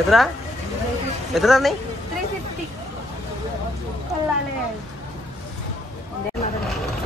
എത്ര? എത്ര നീ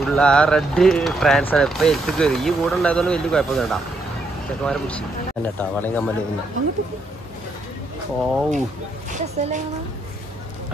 ഉള്ള ആ റെഡ് ഫ്രാൻസ് ആണ്. ഇപ്പൊ എത്തി കയറി ഈ കൂടെ ഉണ്ടായതുകൊണ്ട് വലിയ കുഴപ്പമൊന്നും ഉണ്ടാ ചെക്കന്മാരെ പിടിച്ചു. കേട്ടോ വളയും കമ്മൽ ഓ.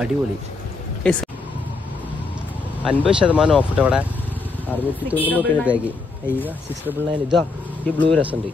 അടിപൊളി. അൻപത് ശതമാനം ഓഫ് ഇട്ട് അവിടെ അറുന്നൂറ്റി തൊണ്ണൂറ് ബാഗ് അയ്യ സിക്സ് ഡബിൾ നയൻ ഇതാ ഈ ബ്ലൂ രസമുണ്ട്.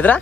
എത്ര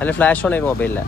അല്ല ഫ്ലാഷ് ഓൺ ആയി മൊബൈലിലെ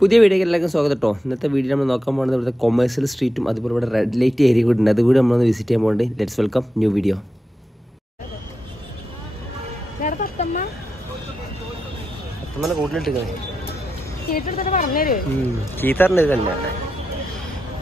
പുതിയ വീഡിയോക്ക് എല്ലാവർക്കും സ്വാഗതം കേട്ടോ ഇന്നത്തെ വീഡിയോ നമ്മൾ നോക്കാൻ പോകുന്നത് ഇവിടുത്തെ കൊമേഴ്സ്യൽ സ്ട്രീറ്റും അതുപോലെ ഇവിടെ റെഡ് ലൈറ്റ് ഏരിയ കൂടി ഉണ്ട്. അതുകൂടി നമ്മളൊന്ന് വിസിറ്റ് ചെയ്യാൻ പോകുന്നുണ്ട് ലെറ്റ്സ് വെൽക്കം ന്യൂ വീഡിയോ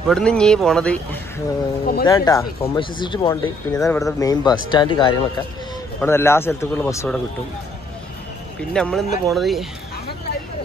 ഇവിടുന്ന് ഇനി പോണത് ഇതാണ് കൊമേഴ്സ്യൽ സ്ട്രീറ്റ് പോകണ്ട്. പിന്നെ ഇതാണ് ഇവിടുത്തെ മെയിൻ ബസ് സ്റ്റാൻഡ് കാര്യങ്ങളൊക്കെ. ഇവിടെ എല്ലാ സ്ഥലത്തേക്കുള്ള ബസ്സും ഇവിടെ കിട്ടും. പിന്നെ നമ്മളിന്ന് പോണത്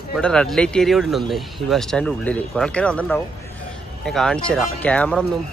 ഇവിടെ റെഡ് ലൈറ്റ് ഏരിയ കൂടി ഉണ്ട് ഈ ബസ് സ്റ്റാൻഡിന്റെ ഉള്ളിൽ കുറേ ആൾക്കാർ വന്നിട്ടുണ്ടാവും. ഞാൻ കാണിച്ചു തരാം. ക്യാമറ ഒന്നും.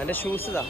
എന്റെ ഷൂസ് ഇതാ.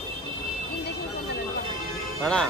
ആണാ?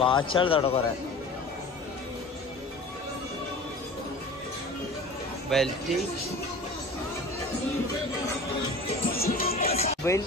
വാച്ചുകൾ അവിടെ കുറെ. ബെൽറ്റ് മൊബൈൽ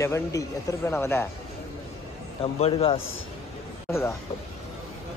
ലെവൻ ഡി എത്ര രൂപയാണ് അവലെ tempered glass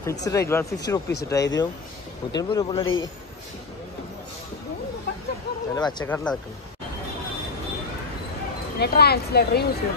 fixed rate one fifty rupees ഇട്ടാ ഇതിനും നൂറ്റമ്പത് രൂപ ഉള്ളടി. നല്ല യൂസ്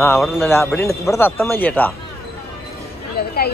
ആ അവിടെ ഉണ്ടല്ലോ ഇവിടെ ഉണ്ട്. ഇവിടെ ചേട്ടാ?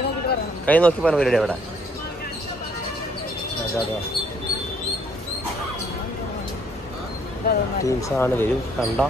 നോക്കിട്ട് പറയണം. കൈ നോക്കി പറഞ്ഞ പരിപാടി അവിടെ അതെ അതെ. ടീംസ് ആണ് വരും കണ്ട.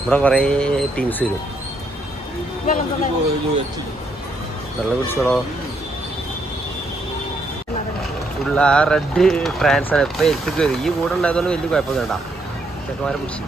ഇവിടെ കുറേ ടീംസ് വരും. വെള്ളം കുടിച്ചോളോ. ഉള്ള ആ റെഡ് ഫ്രാൻസ് ആണ് എപ്പോൾ എത്തി കയറി ഈ കൂടെ ഉണ്ടായതുകൊണ്ട് വലിയ കുഴപ്പമൊന്നും ഉണ്ടാ ചെക്കന്മാരെ പിടിച്ചു.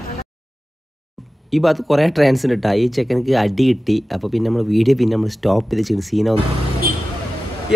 ഈ ഭാഗത്ത് കുറേ ട്രാൻസ് ഉണ്ട് കേട്ടോ ഈ ചെക്കനക്ക് അടി കിട്ടി. അപ്പോൾ പിന്നെ നമ്മൾ വീഡിയോ പിന്നെ നമ്മൾ സ്റ്റോപ്പ് ചെയ്ത് സീന വന്നു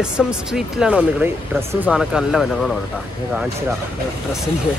എസ് എം സ്ട്രീറ്റിലാണ് വന്നിരിക്കുന്നത് ഡ്രസ്സും സാധനമൊക്കെ നല്ല വിലകളാണ് കേട്ടോ. ഞാൻ കാണിച്ചു തരാം. ഡ്രസ്സിന്റെ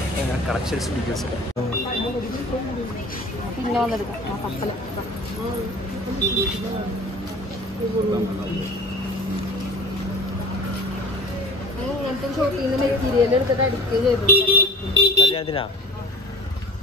collections details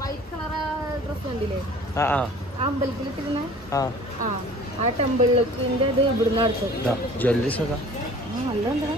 white colour dress കണ്ടില്ലേ? ആ ആ. ആ അമ്പലത്തിൽ ഇട്ടിരുന്ന ആ ആ ആ ടെമ്പിൾ ലുക്കിന്റെ ഇത് ഇവിടുന്ന് അടുത്തത് ഇതാ ജ്വല്ലറീസ് ഒക്കെ. നല്ല എന്താ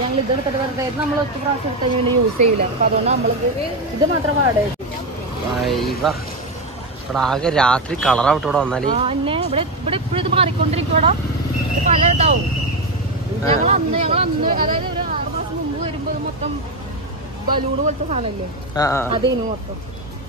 ഞങ്ങൾ ഇതെടുത്തിട്ട് വെറുതെ നമ്മൾ ഒറ്റ പ്രാവശ്യം എടുത്ത് കഴിഞ്ഞാൽ യൂസ് ചെയ്യില്ല അപ്പൊ അതുകൊണ്ട് നമ്മളിത് ഇത് മാത്രം വാടക ഇവ ഇവിടെ ആകെ രാത്രി കളറാവട്ടെ ഇവിടെ വന്നാൽ. ഇവിടെ ഇവിടെ ഇപ്പോഴും ഇത് മാറിക്കൊണ്ടിരിക്കോടാ ഇത് പല ഇതാവും. ഞങ്ങൾ അന്ന് ഞങ്ങൾ അന്ന് അതായത് ഒരു ആറ് മാസം മുമ്പ് വരുമ്പോ മൊത്തം ബലൂൺ പോലത്തെ സാധനമില്ലേ അതേനു മൊത്തം.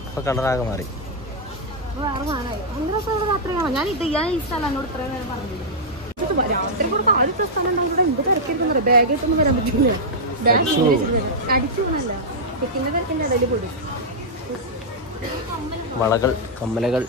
ഇപ്പൊ കളറാകെ മാറി. അപ്പൊ വേറെ സാധനമായി ഭയങ്കര രാത്രി ഞാൻ ഇത് ഞാൻ ഈ സ്ഥലം എന്നോട് ഇത്രയും നേരം പറഞ്ഞില്ല രാത്രി ആദ്യത്തെ സ്ഥലം ഉണ്ടാവും ഇവിടെ എന്ത് തിരക്കിരിക്കുന്നത് ബാഗ് ഇട്ടൊന്നും വരാൻ പറ്റില്ല ബാഗ് അടിച്ചു പോകണല്ല കുട്ടിന്റെ തിരക്കിന്റെ ഇടയിൽ പോയി. വളകൾ കമ്മലകൾ.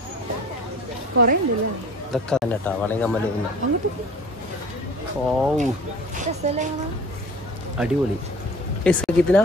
കൊറേ ഉണ്ടല്ലേ ഇതൊക്കെ തന്നെ കേട്ടോ വളയും കമ്മൽ അടിപൊളി. ഇതിനാ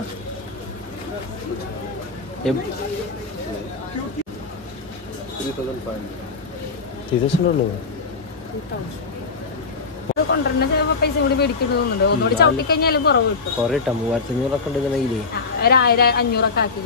കൊണ്ടുവരുന്ന പൈസ കൂടി തോന്നുന്നുണ്ട്. ഒന്നുകൂടി ചവിട്ടി കഴിഞ്ഞാലും കുറവ് കിട്ടും. കൊറേ ഇട്ടാ മൂവായിരത്തി അഞ്ഞൂറൊക്കെ ഉണ്ടെന്നുണ്ടെങ്കിലേ ആ, ആയിരം അഞ്ഞൂറൊക്കെ ആക്കി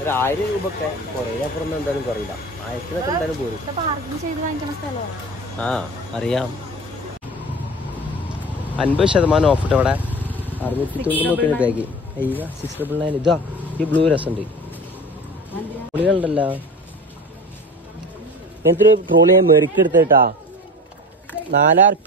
ഒരു ആയിരം രൂപ ഒക്കെ കുറേ അപ്പുറം എന്തായാലും കുറയില്ല. ആയിരത്തിനൊക്കെ എന്തായാലും പോരും. ഇപ്പൊ പാർക്കിംഗ് ചെയ്ത് വാങ്ങിക്കണ സ്ഥലമാണ് ആ അറിയാം. അൻപത് ശതമാനം ഓഫ് ഇട്ട് അവിടെ അറുന്നൂറ്റി തൊണ്ണൂറ് രൂപ ബാഗ് അയ്യ സിക്സ് ഡബിൾ നയൻ ഇതാ ഈ ബ്ലൂ രസമുണ്ട്. ട്രോളികളുണ്ടല്ലോ ഇങ്ങനത്തെ ഒരു ട്രോളി ഞാൻ നാലായിരം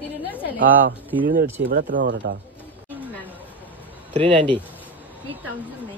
തിരുവനന്തപുരം ആ തിരുവനന്തപുരം ഇവിടെ എത്ര നോക്കട്ടാ ത്രീ നയന്റി ഈ തൗസൻഡ്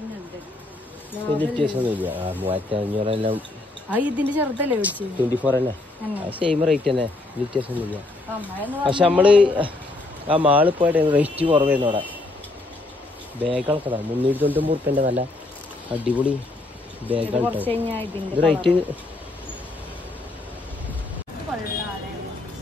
വലിയ വ്യത്യാസമൊന്നുമില്ല ആ മൂവായിരത്തി അഞ്ഞൂറെല്ലാം ആ ഇതിന്റെ ചെറുതല്ലേ മേടിച്ചു? ട്വന്റി ഫോർ തന്നെ അങ്ങനെ. അത് സെയിം റേറ്റ് തന്നെ വലിയ വ്യത്യാസമൊന്നുമില്ല അമ്മായെന്ന് പക്ഷെ നമ്മൾ ആ മാളിൽ പോയിട്ട് റേറ്റ് കുറവായിരുന്നു അവിടെ. ബാഗുകളൊക്കെ. മുന്നൂറ്റി തൊണ്ണൂറ് റുപ്യന്റെ നല്ല അടിപൊളി ബാഗുകൾ ഇത് റേറ്റ്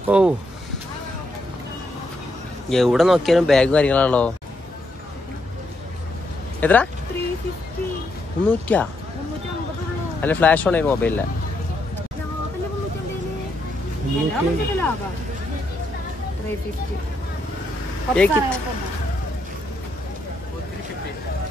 ഓ. എവിടെ നോക്കിയാലും ബാഗ് കാര്യങ്ങളാണല്ലോ. എത്ര മുന്നൂറ്റാ അല്ല ഫ്ലാഷ് ഓൺ ആയിരുന്നു മൊബൈലിൽ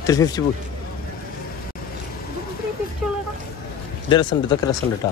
ത്രീ ഫിഫ്റ്റി പോയി. ഇത് രസമുണ്ട് ഇതൊക്കെ രസമുണ്ട് കേട്ടോ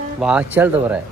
എന്താ പറയാ?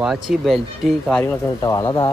വാച്ച് ബെൽറ്റ് കാര്യങ്ങളൊക്കെ കിട്ടാ വളതാ.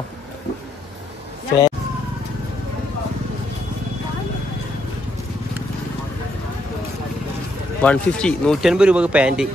വൺ ഫിഫ്റ്റി നൂറ്റൻപത് രൂപക്ക് പാന്റ്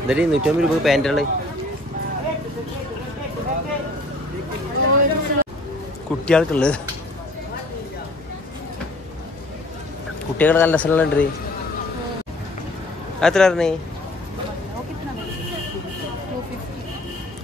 എന്നിട്ട് നൂറ്റൻപത് രൂപക്ക് പാന്റുള്ളത് കുട്ടികൾക്കുള്ളത് കുട്ടികളുടെ നല്ല സ്ഥലമുണ്ട് എത്ര പറഞ്ഞേ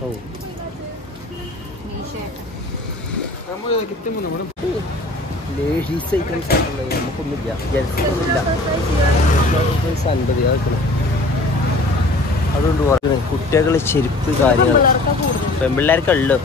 ഓ ലേഡീസ് ഐറ്റംസ് ആണുള്ളത് നമുക്കൊന്നുമില്ല. ജെൻസ് ഒന്നുമില്ല. ഐറ്റംസ് അൻപത് അതൊക്കെ അതുകൊണ്ട് പറയുന്നത് കുട്ടികളെ ചെരുപ്പ് കാര്യങ്ങൾ പെൺപിള്ളേർക്ക് ഉള്ളു.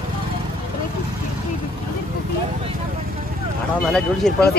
ആടാ നല്ല അടിപൊളി ചെരുപ്പാണ്.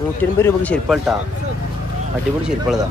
നൂറ്റി അൻപത് രൂപക്ക് ചെരുപ്പാട്ടാ അടിപൊളി ചെരുപ്പുള്ളതാ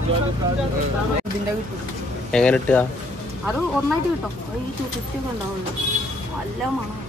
എങ്ങനെ ഇട്ടുക അത് ഒന്നായിട്ട് കിട്ടും. ഈ ടു ഫിഫ്റ്റി ഒക്കെ ഉണ്ടാവുള്ളൂ. നല്ല മണം.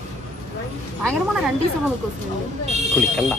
ഭയങ്കര മണം. രണ്ട് ദിവസം നിൽക്കും സ്മെല്ല് കുളിക്കണ്ട.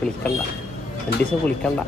കുളിക്കണ്ട. രണ്ട് ദിവസം കുളിക്കണ്ട.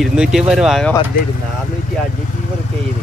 ഇരുന്നൂറ്റി അമ്പത് വാങ്ങാൻ വന്നിരുന്നു. നാനൂറ്റി അഞ്ഞൂറ്റി അമ്പതൊക്കെ ചെയ്ത്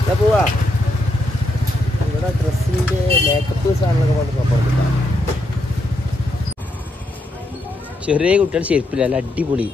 എന്നാ പോവാ. ഇവിടെ ഡ്രസ്സിന്റെ മേക്കപ്പ് സാധനങ്ങളൊക്കെ കൊണ്ട് നോക്കാം ചെറിയ കുട്ടികൾ ചെരുപ്പില്ല. അല്ല അടിപൊളി.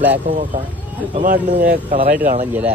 ബ്ലാക്ക് നോക്കാം നമ്മുടെ നാട്ടിൽ ഇങ്ങനെ കളറായിട്ട് കാണില്ല അല്ലേ?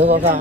നോക്കാം.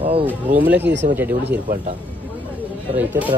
ഓ റൂമിലൊക്കെ യൂസ് ചെയ്യാൻ പറ്റിയ അടിപൊളി ചെരുപ്പാട്ടാ റേറ്റ് എത്ര?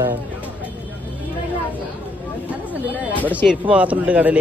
ഇവിടെ ചെരുപ്പ് മാത്രമുണ്ട് കടയിൽ.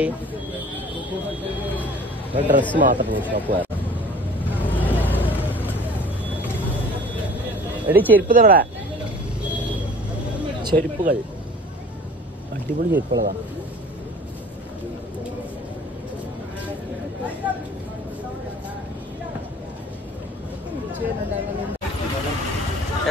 ഇവിടെ ഡ്രസ്സ് മാത്രമേ ഷോപ്പ് വേറെ. എടി ചെരുപ്പ് ഇവിടെ ചെരുപ്പുകൾ. അടിപൊളി ചെരുപ്പുകളതാണ്.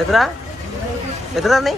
എത്ര എത്ര തന്നെ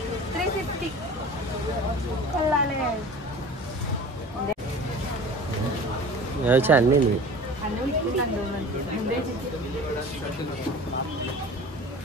ഞാൻ വെച്ചാൽ അല്ലേ?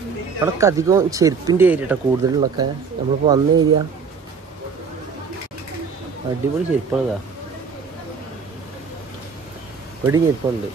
അവിടൊക്കെ അധികം ചെരുപ്പിന്റെ ഏരിയ കേട്ടോ കൂടുതലുള്ളൊക്കെ നമ്മളിപ്പോ വന്ന ഏരിയ അടിപൊളി ചെരുപ്പുള്ളതാ ഇവിടെ ചെരുപ്പുണ്ട്.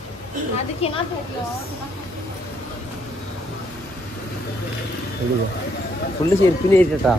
ഫുള്ള് ചെരുപ്പിന്റെ ഏരിയ കേട്ടാ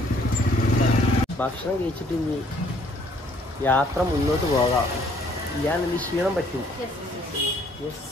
ഭക്ഷണം കഴിച്ചിട്ട് ഇനി യാത്ര മുന്നോട്ട് പോകാം. ഞാൻ എന്ത് ക്ഷീണം പറ്റും യെസ്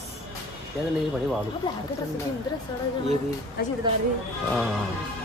ഈ പണി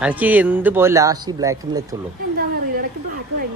എനിക്ക് എന്ത് പോലെ ലാസ്റ്റ് ബ്ലാക്കിൽ എത്തുള്ളൂ ഇടയ്ക്ക് ബ്ലാക്ക് എത്ര?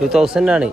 ടു തൗസൻഡ് ആണ്.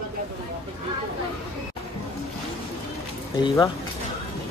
അയ്യവ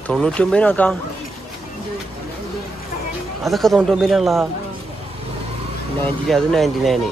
തൊണ്ണൂറ്റൊമ്പതിന് നോക്കാം. അതൊക്കെ തൊണ്ണൂറ്റൊമ്പതിനുള്ള നയന്റി അത് നയന്റി നയന്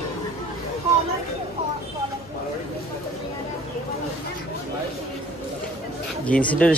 ജീൻസിന്റെ ഒരു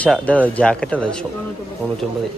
ജാക്കറ്റ് അതാ ഷോ മുന്നൂറ്റൊമ്പത്.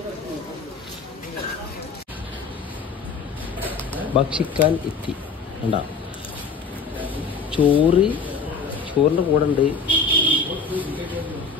ഭക്ഷിക്കാൻ എത്തി. കണ്ടാ? ചോറ് ചോറിന്റെ കൂടെ ഉണ്ട്.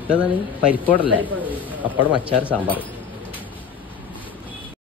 ഇതെന്താണ്? പരിപ്പോടല്ലേ അപ്പടം അച്ചാർ സാമ്പാർ